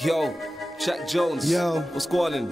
Yo, Jack Jones. Yo. What's going on?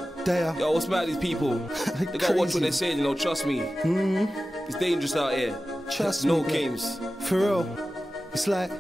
Yo, what's mad with these people? They gotta watch what they're saying, you know, trust me. Mm-hmm. It's dangerous out here. Trust no me, bro. games. For real. It's like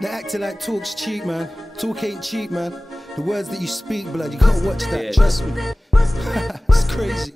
they acting like talk's cheap, man. Talk ain't cheap, man. The words that you speak, blood, you can't watch that. Yeah. Trust me. it's crazy.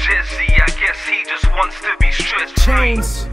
Jesse? I guess he just wants to be free. Jones.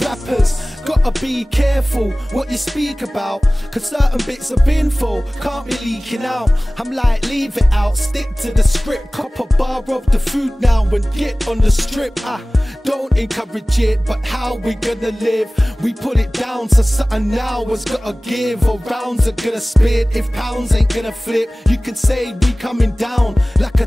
Rappers, gotta be careful what you speak about. Cause certain bits of info can't be leaking out. I'm like, leave it out, stick to the script. Cop a bar of the food now and get on the strip. Ah, don't encourage it, but how we gonna live? We put it down so something now has gotta give. Or rounds are gonna spit if pounds ain't gonna flip. You can say we coming down like a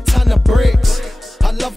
ton of. I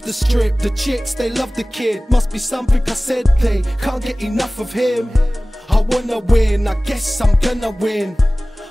the strip, the chicks, they love the kid. Must be something I said they can't get enough of him. I wanna win, I guess I'm gonna win.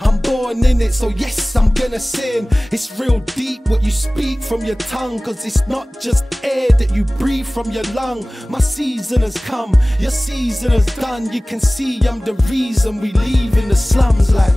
I'm born in it, so yes, I'm gonna sin. It's real deep what you speak from your tongue, cause it's not just air that you breathe from your lung. My season has come, your season has done. You can see I'm the reason we leave in the slums like.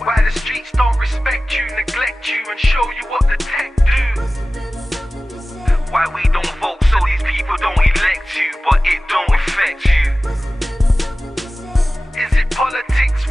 Why the streets don't respect you, neglect you, and show you what the tech do.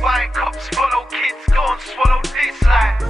Why cops follow kids? Go and swallow this like.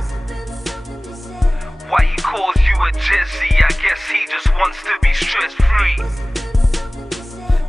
Why he calls you a Jesse? I guess he just wants to be stress free.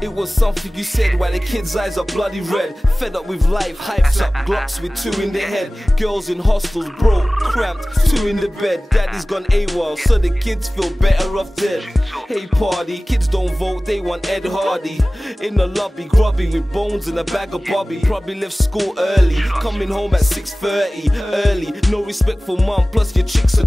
It was something you said while the kids' eyes are bloody red. Fed up with life, hyped up Glocks with two in their head. Girls in hostels, broke, cramped, two in the bed. Daddy's gone AWOL, so the kids feel better off dead. Hey party, kids don't vote, they want Ed Hardy. In the lobby, grubby with bones and a bag of Bobby. Probably left school early, coming home at 6:30. Early, no respect for mum, plus your chicks are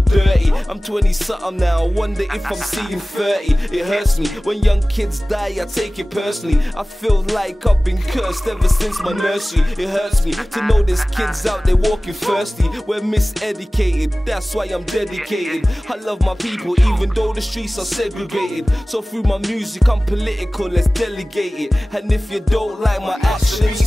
dirty. I'm 20 something now, wonder if I'm seeing 30. It hurts me when young kids die, I take it personally. I feel like I've been cursed ever since my nursery. It hurts me to know there's kids out there walking thirsty. We're miseducated, that's why I'm dedicated. I love my people, even though the streets are segregated. So through my music, I'm political, let's delegate it. And if you don't like my actions, you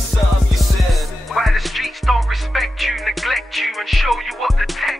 said. Why the streets don't respect you, neglect you, and show you what the tech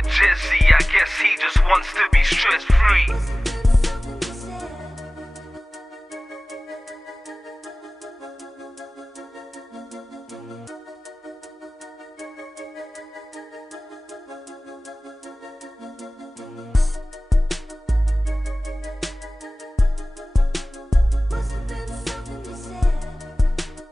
A Jesse? I guess he just wants to be stress free.